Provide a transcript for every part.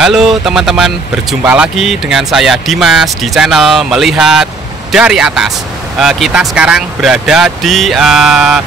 Halo teman-teman, berjumpa lagi dengan saya Dimas di channel Melihat dari Atas. Uh, kita sekarang berada di uh,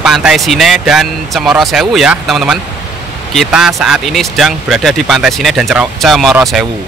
Pantai Sine dan Cemoro Sewu ya, teman-teman. Kita saat ini sedang berada di Pantai Sine dan Cemoro Sewu.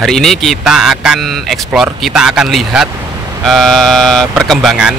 Hari ini kita akan explore, kita akan lihat uh, perkembangan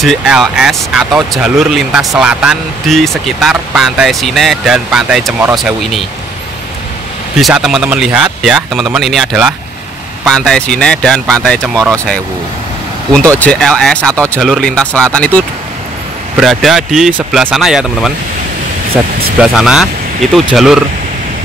JLS atau jalur lintas selatan di sekitar Pantai Sine dan Pantai Cemoro Sewu ini bisa teman-teman lihat ya teman-teman ini adalah Pantai Sine dan Pantai Cemoro Sewu. Untuk JLS atau jalur lintas selatan itu berada di sebelah sana ya teman-teman. Sebelah sana itu jalur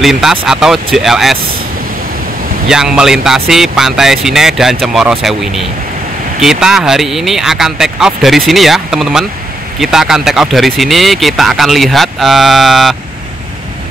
lintas atau JLS yang melintasi Pantai Sine dan Cemoro Sewu ini. Kita hari ini akan take off dari sini ya teman-teman. Kita akan take off dari sini kita akan lihat uh,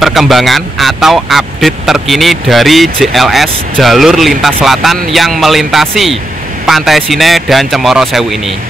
perkembangan atau update terkini dari JLS jalur lintas selatan yang melintasi Pantai Sine dan Cemoro Sewu ini.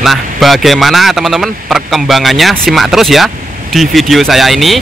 Nah, bagaimana teman-teman perkembangannya? Simak terus ya di video saya ini.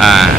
Nah,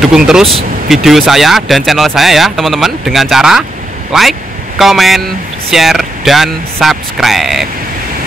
dukung terus video saya dan channel saya ya, teman-teman dengan cara like, comment, share, dan subscribe.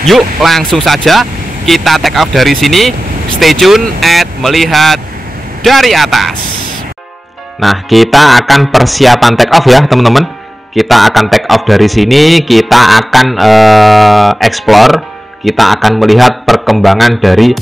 Yuk, langsung saja kita take off dari sini. Stay tune at melihat dari atas. Nah, kita akan persiapan take off ya, teman-teman. Kita akan take off dari sini, kita akan uh, explore, kita akan melihat perkembangan dari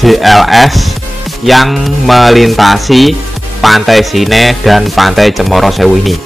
JLS yang melintasi Pantai Sine dan Pantai Cemoro Sewu ini.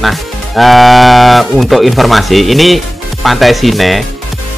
Nah, uh, untuk informasi, ini Pantai Sine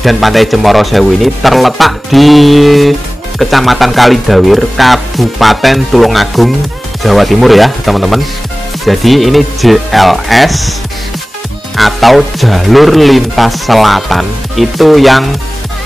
dan Pantai Cemoro Sewu ini terletak di Kecamatan Kalidawir, Kabupaten Tulungagung, Jawa Timur ya, teman-teman. Jadi ini JLS atau jalur lintas selatan itu yang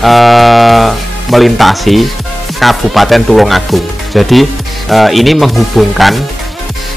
eh, melintasi Kabupaten Tulungagung. Jadi eh, ini menghubungkan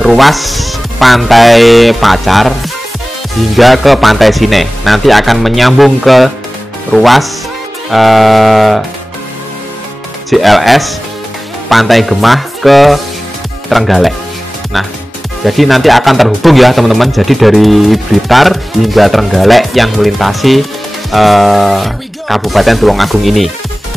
ruas pantai Pacar hingga ke pantai Sine. Nanti akan menyambung ke ruas eh, JLS Pantai Gemah ke Trenggalek. Nah, jadi nanti akan terhubung ya teman-teman. Jadi dari Blitar hingga Trenggalek yang melintasi eh, Kabupaten Tulungagung ini.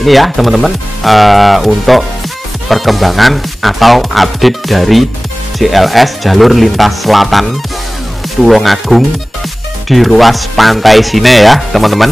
Ini ya teman-teman eh, untuk perkembangan atau update dari JLS jalur lintas selatan Tulungagung di ruas Pantai Sine ya teman-teman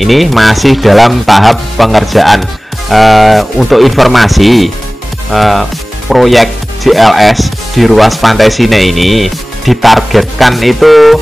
ini masih dalam tahap pengerjaan. Uh, untuk informasi uh, proyek JLS di ruas pantai Sine ini ditargetkan itu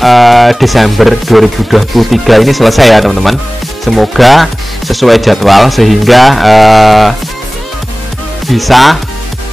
uh, Desember 2023 ini selesai ya teman-teman. Semoga sesuai jadwal sehingga uh, bisa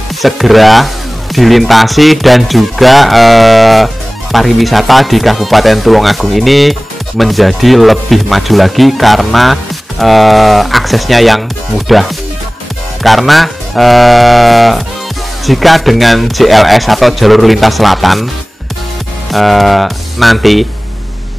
segera dilintasi dan juga uh, pariwisata di Kabupaten Tulungagung ini menjadi lebih maju lagi karena uh, aksesnya yang mudah. Karena uh, jika dengan JLS atau jalur lintas selatan uh, nanti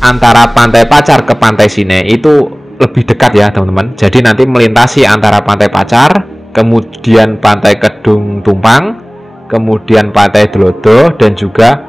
antara pantai Pacar ke pantai Sine itu lebih dekat ya teman-teman. Jadi nanti melintasi antara pantai Pacar kemudian pantai Kedung Tumpang kemudian pantai Delodo dan juga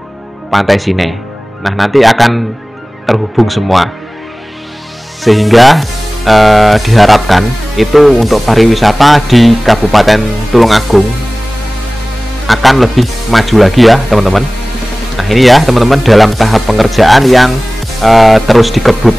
pantai Sine. Nah nanti akan terhubung semua. Sehingga eh, diharapkan itu untuk pariwisata di Kabupaten Tulungagung akan lebih maju lagi ya teman-teman. Nah ini ya teman-teman dalam tahap pengerjaan yang eh, terus dikebut.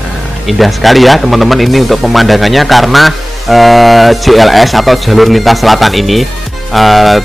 Nah, indah sekali ya teman-teman ini untuk pemandangannya karena eh, JLS atau jalur lintas selatan ini eh,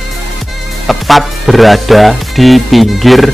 tepat berada di pinggir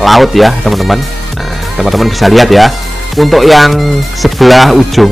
laut ya teman-teman. Nah teman-teman bisa lihat ya. Untuk yang sebelah ujung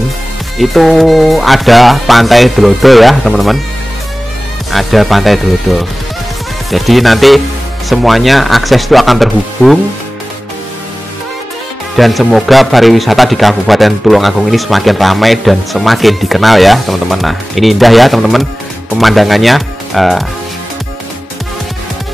itu ada pantai Delodo ya teman-teman. Ada pantai Delodo jadi nanti semuanya akses itu akan terhubung. Dan semoga pariwisata di Kabupaten Tulungagung ini semakin ramai dan semakin dikenal ya teman-teman. Nah ini indah ya teman-teman pemandangannya. Uh,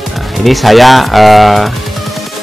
nah, ini saya uh,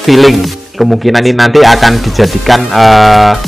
feeling kemungkinan ini nanti akan dijadikan uh,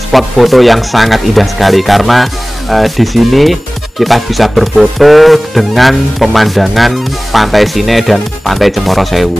spot foto yang sangat indah sekali karena uh, di sini kita bisa berfoto dengan pemandangan Pantai Sine dan Pantai Cemoro Sewu.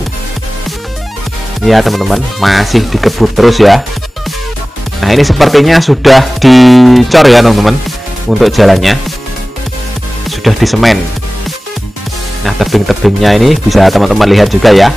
Ya teman-teman, masih dikebut terus ya. Nah ini sepertinya sudah dicor ya teman-teman untuk jalannya. Sudah disemen. Nah tebing-tebingnya ini bisa teman-teman lihat juga ya.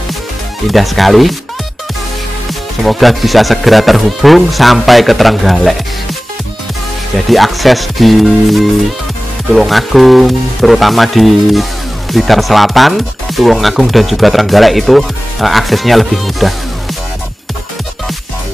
Indah sekali. Semoga bisa segera terhubung sampai ke Trenggalek. Jadi akses di Tulungagung, terutama di Blitar Selatan, Tulungagung dan juga Trenggalek itu uh, aksesnya lebih mudah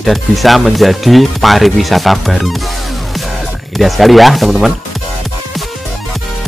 dan bisa menjadi pariwisata baru. Nah, indah sekali ya teman-teman.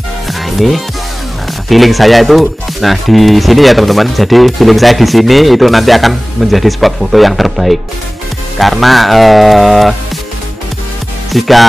Nah ini feeling saya itu, nah di sini ya teman-teman. Jadi feeling saya di sini itu nanti akan menjadi spot foto yang terbaik karena uh, jika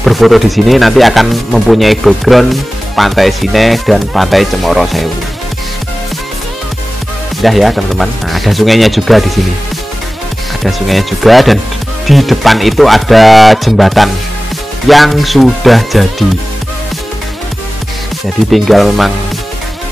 berfoto di sini nanti akan mempunyai background pantai Sine dan pantai Cemoro Sewu. Udah ya teman-teman. Nah, ada sungainya juga di sini. Ada sungainya juga dan di depan itu ada jembatan yang sudah jadi. Jadi tinggal memang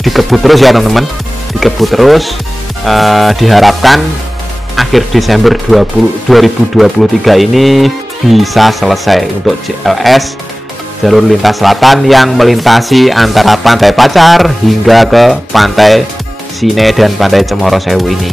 dikebut terus ya teman-teman. Dikebut terus. Uh, diharapkan akhir Desember 20, 2023 ini bisa selesai untuk JLS jalur lintas selatan yang melintasi antara pantai Pacar hingga ke pantai Sine dan pantai Cemoro Sewu ini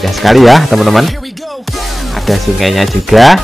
ya sekali ya teman-teman ada sungainya juga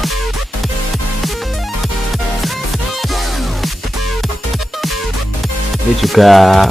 ini juga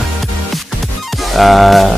uh,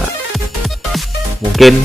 mungkin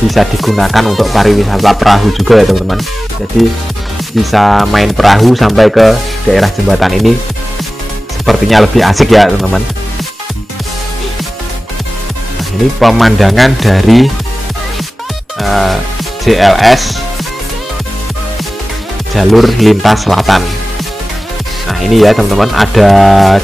bisa digunakan untuk pariwisata perahu juga ya teman-teman. Jadi bisa main perahu sampai ke daerah jembatan ini. Sepertinya lebih asik ya teman-teman. Nah, ini pemandangan dari uh, eh, JLS jalur lintas selatan ini ya teman-teman. Ada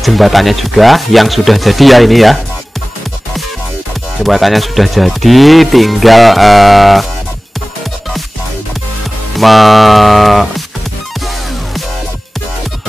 jembatannya juga yang sudah jadi ya ini ya. Jembatannya sudah jadi tinggal uh, me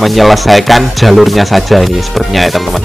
menyelesaikan jalurnya saja ini sepertinya ya teman-teman.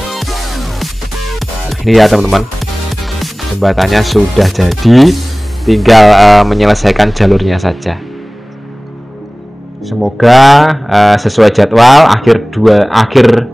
Ini ya teman-teman. Jembatannya sudah jadi tinggal uh, menyelesaikan jalurnya saja semoga uh, sesuai jadwal akhir dua akhir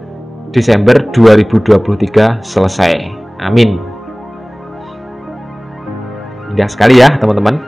Desember 2023 selesai. Amin. Indah sekali ya teman-teman.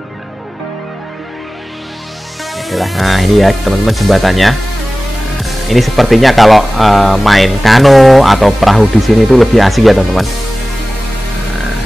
Nah ini ya teman-teman jembatannya. Nah, ini sepertinya kalau uh, main kano atau perahu di sini itu lebih asik ya teman-teman. Nah,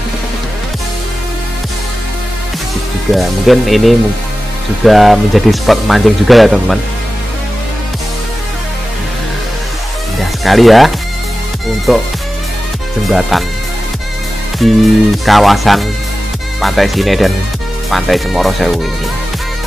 juga. Mungkin ini juga menjadi spot mancing juga ya teman-teman. Indah sekali ya untuk jembatan di kawasan pantai Sine dan pantai Cemoro Sewu ini.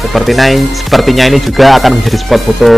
Sepertinya sepertinya ini juga akan menjadi spot foto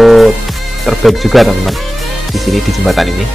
terbaik juga teman-teman di sini di jembatan ini.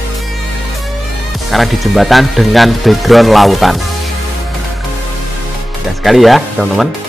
Karena di jembatan dengan background lautan. Indah sekali ya teman-teman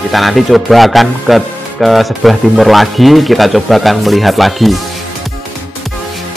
kita nanti coba akan ke ke sebelah timur lagi. Kita coba akan melihat lagi.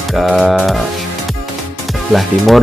Ke sebelah timur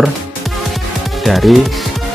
dari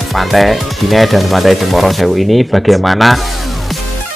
pantai Sine dan pantai Cemoro Sewu ini bagaimana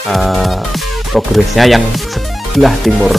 uh, progresnya yang sebelah timur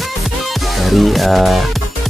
dari uh,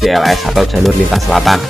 atau jalur lintas selatan.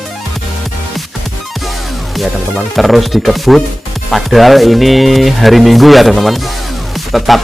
Ya teman-teman terus dikebut. Padahal ini hari minggu ya teman-teman tetap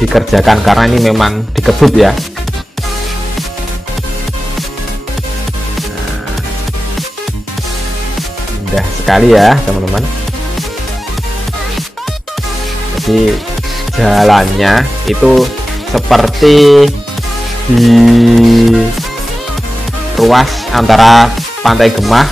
dikerjakan karena ini memang dikebut ya. Indah sekali ya teman-teman. Jadi jalannya itu seperti di ruas antara pantai Gemah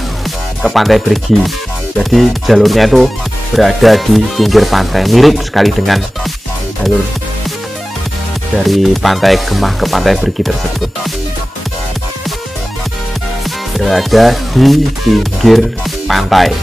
ke pantai Brigi jadi jalurnya itu berada di pinggir pantai. Mirip sekali dengan jalur dari pantai Gemah ke pantai Brigi tersebut. Berada di pinggir pantai.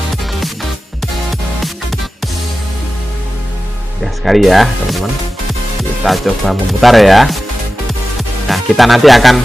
Ya sekali ya teman-teman. Kita coba memutar ya. Nah kita nanti akan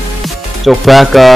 coba ke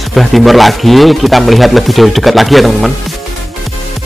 sebelah timur lagi. Kita melihat lebih dari dekat lagi ya teman-teman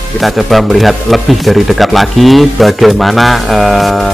kita coba melihat lebih dari dekat lagi bagaimana uh,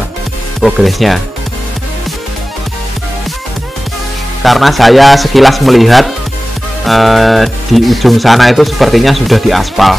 progresnya. Karena saya sekilas melihat uh, di ujung sana itu sepertinya sudah diaspal.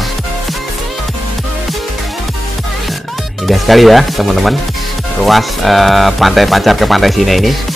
Nah, indah sekali ya teman-teman. Ruas uh, pantai pancar ke pantai sini ini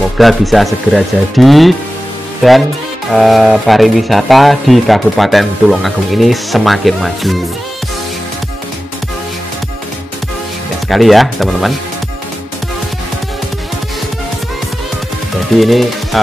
semoga bisa segera jadi. Dan e, pariwisata di Kabupaten Tulungagung ini semakin maju. Ya sekali ya teman-teman. Jadi ini e,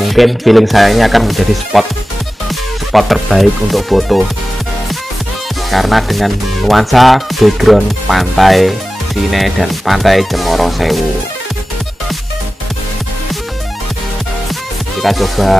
mungkin feeling saya ini akan menjadi spot spot terbaik untuk foto. Karena dengan nuansa background pantai Sine dan pantai Cemoro Sewu kita coba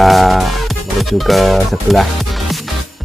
menuju ke sebelah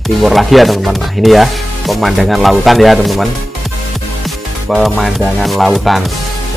timur lagi ya teman-teman. Nah ini ya pemandangan lautan ya teman-teman. Pemandangan lautan.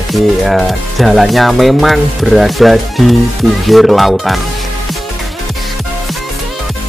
Jadi eh, jalannya memang berada di pinggir lautan.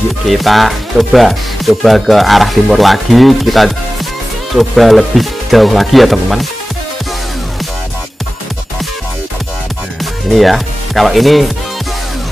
Yuk kita coba coba ke arah timur lagi. Kita coba lebih jauh lagi ya teman-teman. Nah, ini ya. Kalau ini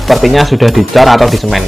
sepertinya sudah dicor atau disemen.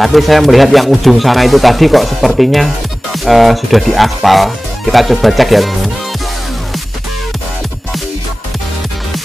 Tapi saya melihat yang ujung sana itu tadi kok sepertinya uh, sudah diaspal. Kita coba cek ya teman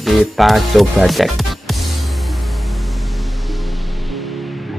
kita coba cek.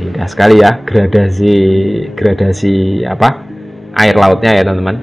Indah sekali ya gradasi gradasi apa? Air lautnya ya teman-teman.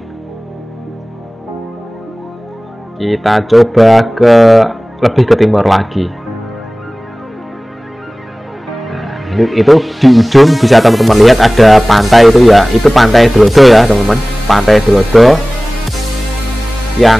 Kita coba ke lebih ke timur lagi itu di ujung bisa teman-teman lihat ada pantai itu ya. Itu pantai Delodo ya teman-teman. Pantai Delodo yang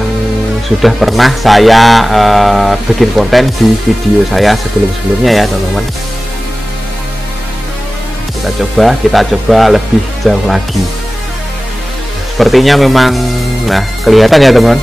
sudah pernah saya uh, bikin konten di video saya sebelum-sebelumnya ya teman-teman. Kita coba kita coba lebih jauh lagi. Sepertinya memang nah kelihatan ya teman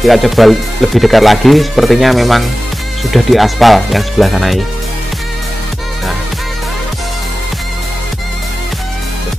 kita coba lebih dekat lagi. Sepertinya memang sudah diaspal yang sebelah sana ini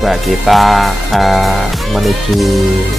coba kita uh, menuju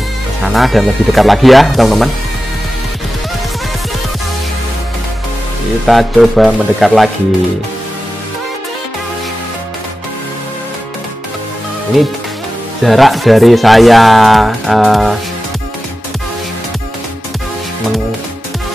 ke sana dan lebih dekat lagi ya teman-teman. Kita coba mendekat lagi. Ini jarak dari saya uh,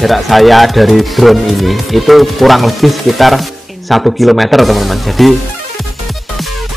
jarak saya dari drone ini itu kurang lebih sekitar satu kilometer teman-teman. Jadi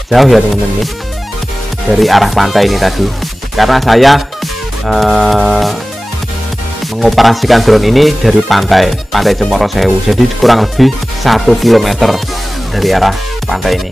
jauh ya teman-teman ini dari arah pantai ini tadi. Karena saya uh, mengoperasikan drone ini dari pantai pantai Cemoro Sewu. Jadi kurang lebih satu kilometer dari arah pantai ini.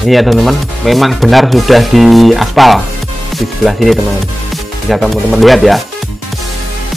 Ini ya teman-teman memang benar sudah di aspal di sebelah sini teman-teman. Bisa teman-teman lihat ya.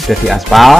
Sudah di aspal.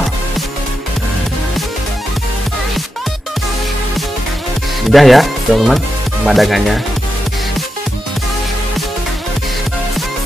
Indah ya teman-teman pemandangannya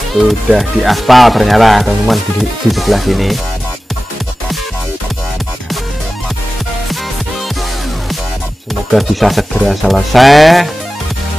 sudah diaspal ternyata teman-teman di, di sebelah sini. Semoga bisa segera selesai.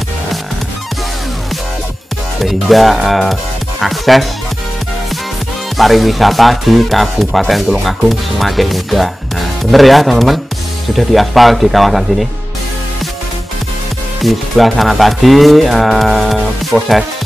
Nah, sehingga uh, akses pariwisata di Kabupaten Tulungagung semakin mudah. Nah bener ya teman-teman? Sudah diaspal di kawasan sini. Di sebelah sana tadi uh, proses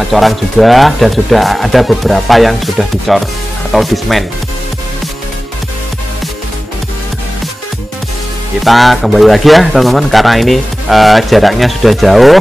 pengecoran juga dan sudah ada beberapa yang sudah dicor atau dismen. Kita kembali lagi ya teman-teman karena ini uh, jaraknya sudah jauh.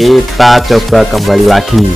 Kita coba kembali lagi.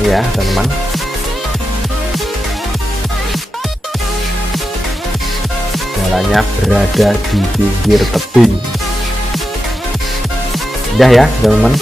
Ini ya teman-teman. Jalannya berada di pinggir tebing indah ya teman-teman?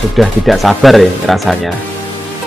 Sudah tidak sabar ya rasanya.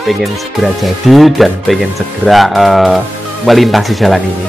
Pengen segera jadi dan pengen segera uh, melintasi jalan ini.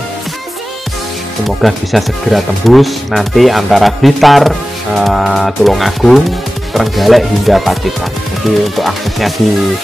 Semoga bisa segera tembus nanti antara Blitar uh, Tulungagung Trenggalek hingga Pacitan. Jadi untuk aksesnya di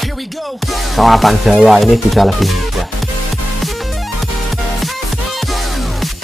selatan Jawa ini bisa lebih mudah.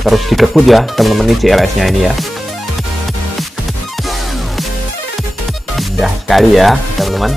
Terus dikebut ya teman-teman ini CLS nya ini ya indah sekali ya teman-teman.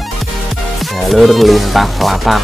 Jalur lintas selatan.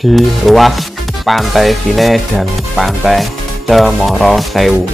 Di ruas pantai Sine dan pantai Cemoro Sewu.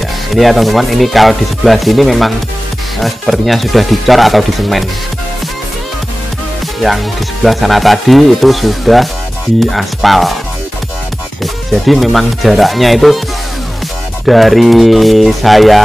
Ya ini ya teman-teman ini kalau di sebelah sini memang eh, sepertinya sudah dicor atau disemen. Yang di sebelah sana tadi itu sudah di aspal jadi memang jaraknya itu dari saya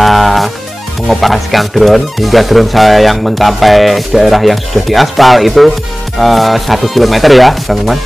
mengoperasikan drone hingga drone saya yang mencapai daerah yang sudah di aspal itu eh, satu uh, kilometer ya teman-teman.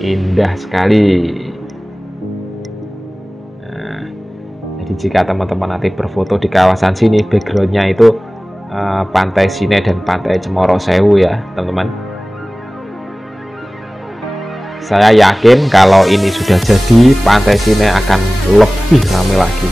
Indah sekali. Jadi jika teman-teman nanti berfoto di kawasan sini backgroundnya itu uh, pantai Sine dan pantai Cemoro Sewu ya teman-teman. Saya yakin kalau ini sudah jadi pantai Sine akan lebih ramai lagi.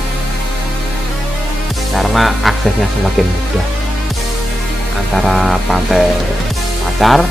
Karena aksesnya semakin mudah. Antara pantai Pacar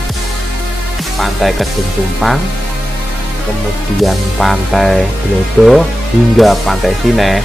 pantai Kedung Tumpang kemudian pantai Blodo hingga pantai Sine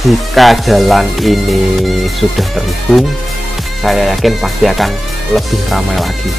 jika jalan ini sudah terhubung saya yakin pasti akan lebih ramai lagi.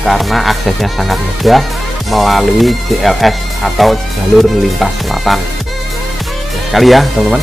Karena aksesnya sangat mudah melalui JLS atau jalur lintas selatan. Ya, sekali ya teman-teman.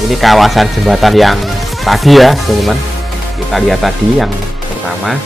Ini kawasan jembatan yang tadi ya teman-teman. Kita lihat tadi yang pertama.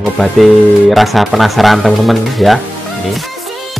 Mengobati rasa penasaran teman-teman ya. Ini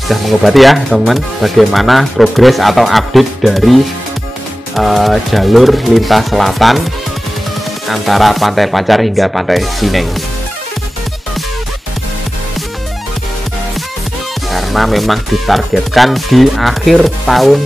sudah mengobati ya teman-teman bagaimana progres atau update dari uh, jalur lintas selatan antara pantai Pacar hingga pantai Sineng karena memang ditargetkan di akhir tahun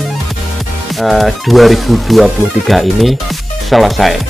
uh, 2023 ini selesai.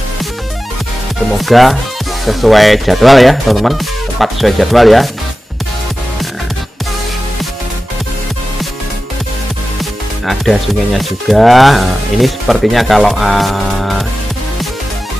Semoga sesuai jadwal ya teman-teman. Tepat sesuai jadwal ya ada sungainya juga. Nah, ini sepertinya kalau uh,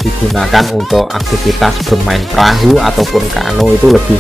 digunakan untuk aktivitas bermain perahu ataupun kano itu lebih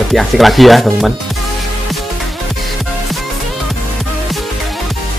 lebih asik lagi ya teman-teman.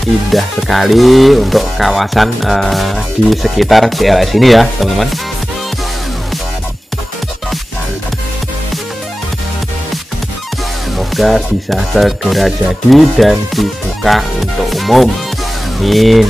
Indah sekali untuk kawasan uh, di sekitar CLS ini ya teman-teman semoga bisa segera jadi dan dibuka untuk umum. Amin.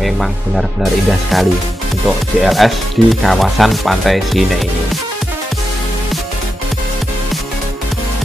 Memang benar-benar indah sekali untuk CLS di kawasan pantai Sine ini.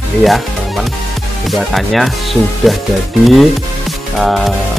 Ini ya teman-teman. Jembatannya sudah jadi uh,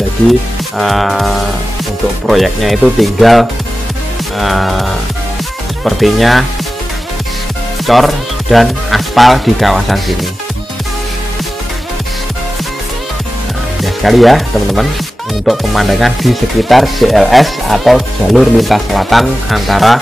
jadi uh, untuk proyeknya itu tinggal uh, sepertinya cor dan aspal di kawasan sini. Nah, sekali ya teman-teman untuk pemandangan di sekitar CLS atau jalur lintas selatan antara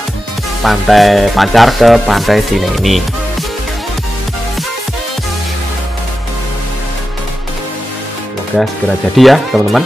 pantai Pacar ke pantai sini ini. Semoga segera jadi ya teman-teman.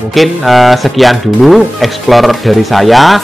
Mungkin uh, sekian dulu explore dari saya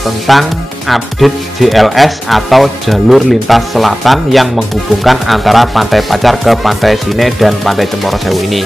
tentang update JLS atau jalur lintas selatan yang menghubungkan antara Pantai Pacar ke Pantai Sine dan Pantai Cemoro Sewu ini.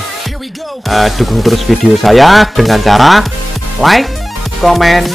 Uh, dukung terus video saya dengan cara like, comment,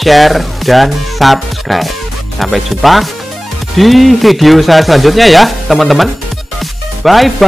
share, dan subscribe. Sampai jumpa di video saya selanjutnya ya teman-teman. Bye-bye.